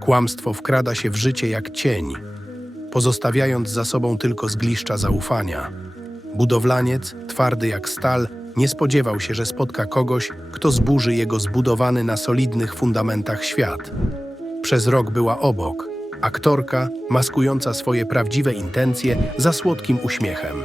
Kłamstwo wkrada się w życie jak cień, pozostawiając za sobą tylko zgliszcza zaufania. Budowlaniec, twardy jak stal, nie spodziewał się, że spotka kogoś, kto zburzy jego zbudowany na solidnych fundamentach świat. Przez rok była obok, aktorka maskująca swoje prawdziwe intencje za słodkim uśmiechem.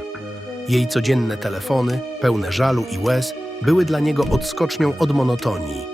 Jej codzienne telefony, pełne żalu i łez, były dla niego odskocznią od monotonii.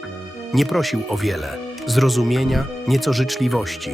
Nie prosił o wiele zrozumienia, nieco życzliwości.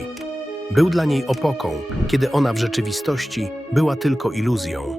Był dla niej opoką, kiedy ona w rzeczywistości była tylko iluzją.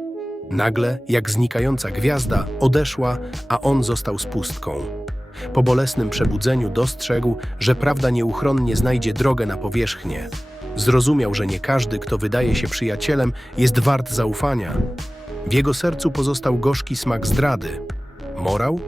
Nagle, jak znikająca gwiazda, odeszła, a on został z pustką. Po bolesnym przebudzeniu dostrzegł, że prawda nieuchronnie znajdzie drogę na powierzchnię. Zrozumiał, że nie każdy, kto wydaje się przyjacielem, jest wart zaufania. W jego sercu pozostał gorzki smak zdrady. Morał?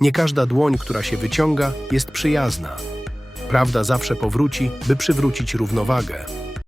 Nie każda dłoń, która się wyciąga, jest przyjazna. Prawda zawsze powróci, by przywrócić równowagę.